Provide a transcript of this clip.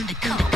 undercover.